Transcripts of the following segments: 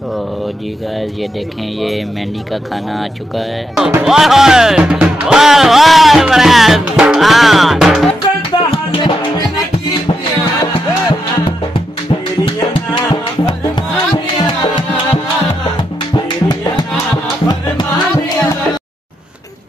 تو جی گائز یہ دیکھیں، یہ مہندی کا کھانا آ چکا ہے۔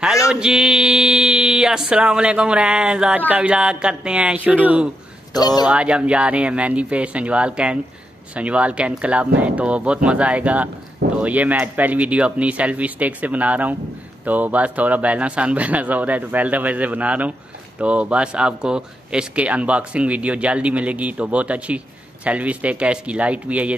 ہیلو جی السلام علیکم فرینڈز آج کا ولاگ کرتے ہیں شروع۔ تو آج ہم جا رہے ہیں مہندی پہ Sanjwal cantt Sanjwal cantt club میں، تو بہت مزہ آئے گا۔ تو یہ میں آج پہلی ویڈیو اپنی سیلفی اسٹیک سے بنا رہا ہوں۔ تو بس تھوڑا بیلنس ان بیلنس ہو رہا ہے، تو پہلے دفعہ سے بنا رہا ہوں۔ تو بس آپ کو اس کے انباکسنگ ویڈیو جلدی ملے گی، تو بہت اچھی سیلفی اسٹیک ہے۔ اس کی لائٹ بھی ہے، یہ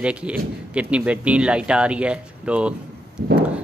دیکھیے کتنی بہترین لائٹ آ رہی ہے۔ تو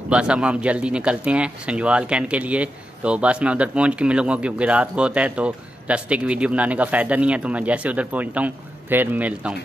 بس ہم ہم جلدی نکلتے ہیں سنجوال کین کے لیے۔ تو بس میں ادھر پہنچ کے ملوں گا کیونکہ رات بہت ہے، تو رستے کی ویڈیو بنانے کا فائدہ نہیں ہے، تو میں جیسے ادھر پہنچتا ہوں۔ پھر ملتا ہوں.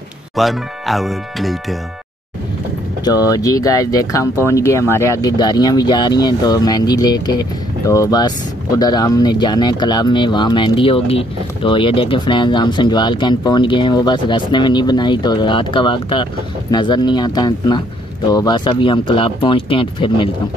تو جی گائز دیکھا ہم پہنچ گئے ہمارے آگے گاڑیاں بھی جا رہی ہیں تو مہندی لے کے تو بس ادھر ہم نے جانا ہے کلاب میں وہاں مہندی ہوگی۔ تو یہ دیکھیں فرینڈز ہم سنجوال کینٹ پہنچ گئے ہیں وہ بس رستے میں نہیں بنائی تو رات کا وقت تھا نظر نہیں آتا اتنا۔ تو بس ابھی ہم کلاب پہنچتے ہیں تو پھر ملتا ہوں۔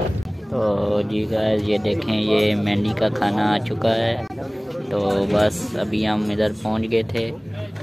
تو جی گائز یہ دیکھیں یہ مہندی کا کھانا آ چکا ہے۔ تو بس ابھی ہم ادھر پہنچ گئے تھے۔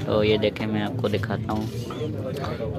تو یہ دیکھیں میں آپ کو دکھاتا ہوں۔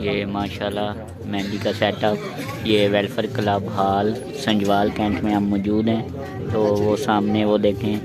یہ ماشاءاللہ مہندی کا سیٹ اپ یہ welfare club hall Sanjwal cantt میں ہم موجود ہیں۔ تو وہ سامنے وہ دیکھیں،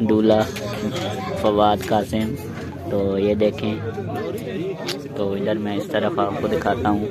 دولہا، فواد قاسم۔ تو یہ دیکھیں۔ تو ادھر میں اس طرف آپ کو دکھاتا ہوں۔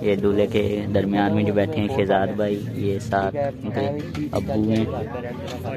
یہ دولہے کے درمیان میں جو بیٹھے ہیں، شہزاد بھائی، یہ ساتھ ان کے ابو ہیں،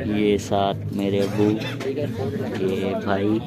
یہ ساتھ میرے ابو، یہ بھائی،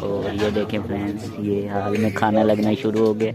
اور یہ دیکھیں فرینڈس یہ حال میں کھانا لگنا شروع ہو گیا۔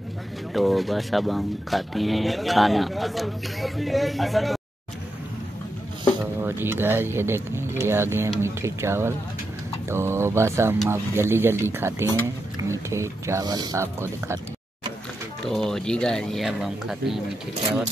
تو بس اب ہم کھاتے ہیں کھانا۔ تو جی گائز یہ دیکھیں، یہ آگے ہیں میٹھے چاول۔ تو بس ہم اب جلدی جلدی کھاتے ہیں میٹھے چاول، آپ کو دکھاتے ہیں۔ تو جی گائز یہ اب ہم کھاتے ہیں میٹھے چاول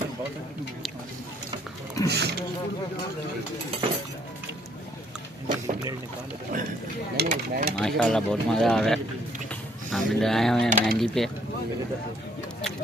ماشاء اللہ بہت مزہ آ رہا ہے ہم ادھر آئے ہوئے ہیں مہندی پہ۔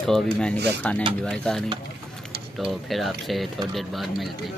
تو ابھی مہندی کا کھانا انجوائے کر رہی تو پھر آپ سے تھوڑی دیر بعد ملتے ہیں۔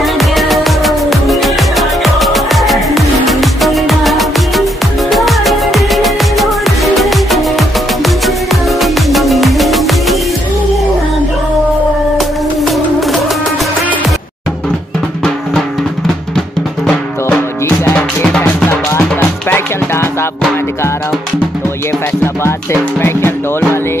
آپ رہا ہوں تو یہ فیصلہ آباد سے اسپیشل ڈول والے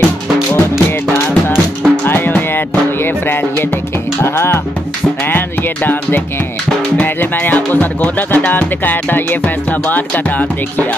اور یہ ڈانسر آئے ہوئے ہیں تو یہ فرینڈ یہ دیکھیں۔ ہاں فرینڈ یہ ڈانس دیکھیں۔ پہلے میں نے آپ کو سرگودا کا ڈانس دکھایا تھا، یہ فیصلہ آباد کا ڈانس دیکھیا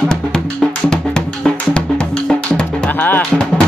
ہاں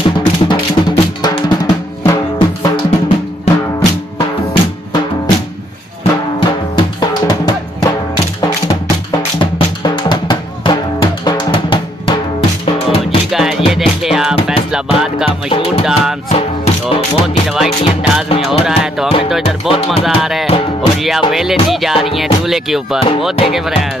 مشہور ڈانس تو بہت ہی روایتی انداز میں ہو رہا ہے، تو ہمیں تو ادھر بہت مزہ آ رہا ہے۔ اور یہ آپ ویلے دی جا رہی ہیں دولہے کے اوپر۔ وہ دیکھیں فرینڈ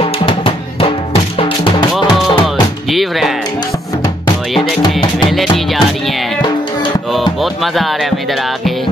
اوہ جی فرینڈ تو یہ دیکھیں، ویلے دی جا رہی ہیں۔ تو بہت مزہ آ رہا ہے ہمیں ادھر آ کے۔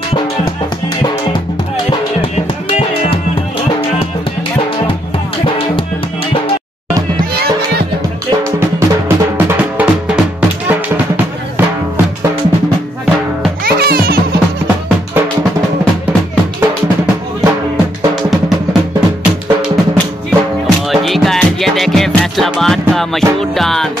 فیصل آباد کا مشہور ڈانس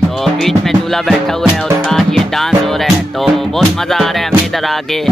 تو بیچ میں دولہا بیٹھا ہوا ہے اور ساتھ یہ ڈانس ہو رہا ہے. تو بہت مزہ آ رہا ہے ہمیں ادھر آ کے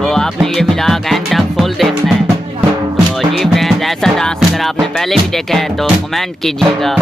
تو آپ نے یہ ولاگ اینڈ تک فل دیکھنا ہے. تو جی فرینڈ ایسا ڈانس اگر آپ نے پہلے بھی دیکھا ہے تو کمنٹ کیجیے گا.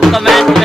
começa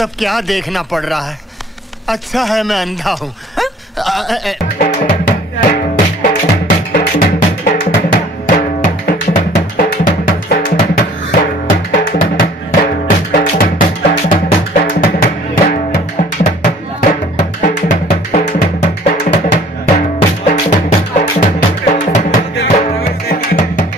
سب کیا دیکھنا پڑ رہا ہے۔ اچھا ہے میں اندھا ہوں۔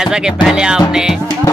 جیسا کہ پہلے آپ نے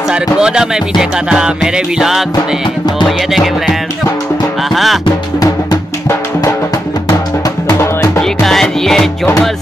سرگودا میں بھی دیکھا تھا، میرے ولاگ میں تو یہ دیکھیں فرینڈ تو جی کا یہ جومر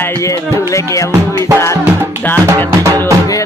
ہے یہ دولے کے ابو بھی ساتھ ڈال کرنے شروع ہو گئے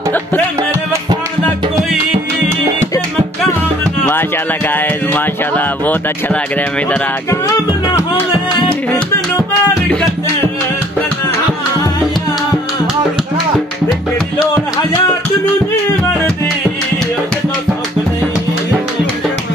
ماشاء اللہ گائز ماشاء اللہ بہت اچھا لگ رہا ہے ہمیں ادھر آ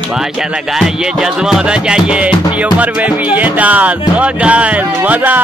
ماشاء اللہ گائے یہ جذبہ ہونا چاہیے اتنی عمر میں بھی یہ ڈانس ہو گائے مزہ۔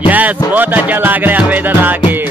یس بہت اچھا لگ رہا ہے ہمیں ادھر آ کے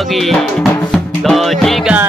بھی نہیں دیکھی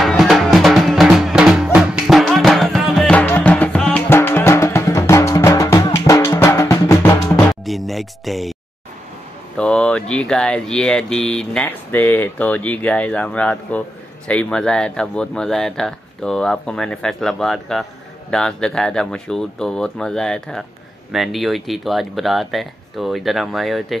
گائز یہ ہے دی نیکسٹ ڈے تو جی گائز ہم رات کو صحیح مزہ آیا تھا، بہت مزہ آیا تھا۔ تو آپ کو میں نے فیصل آباد کا ڈانس دکھایا تھا مشہور، تو بہت مزہ آیا تھا۔ مہندی ہوئی تھی تو آج برات ہے۔ تو ادھر ہم آئے ہوئے تھے،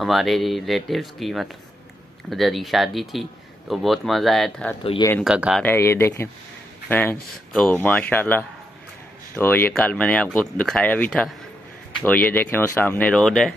ہمارے ریلیٹیوس کی مطلب ادھر ہی شادی تھی۔ تو بہت مزہ آیا تھا۔ تو یہ ان کا گھر ہے، یہ دیکھیں۔ فرینڈس تو ماشاءاللہ، تو یہ کل میں نے آپ کو دکھایا بھی تھا۔ تو یہ دیکھیں، وہ سامنے روڈ ہے۔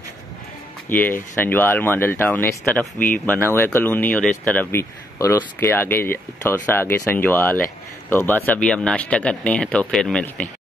یہ سنجوال ماڈل ٹاؤن اس طرف بھی بنا ہوا ہے کالونی اور اس طرف بھی۔ اور اس کے آگے تھوڑا سا آگے سنجوال ہے۔ تو بس ابھی ہم ناشتہ کرتے ہیں تو پھر ملتے ہیں۔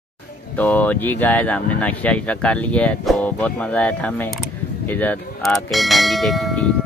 تو جی گائز ہم نے ناشتہ اشتہ کر لیا ہے۔ تو بہت مزہ آیا تھا ہمیں۔ ادھر آ کے مہندی دیکھی تھی۔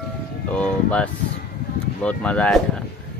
تو بس بہت مزہ آیا تھا۔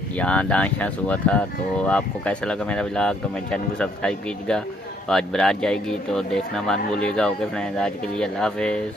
یہاں ڈانس شانس ہوا تھا۔ تو آپ کو کیسا لگا میرا بلاگ تو میرے چینل کو سبسکرائب کیجیے گا۔ آج برات جائے گی۔ تو دیکھنا مان بولیے گا۔ اوکے فرینڈ آج کے لیے اللہ حافظ۔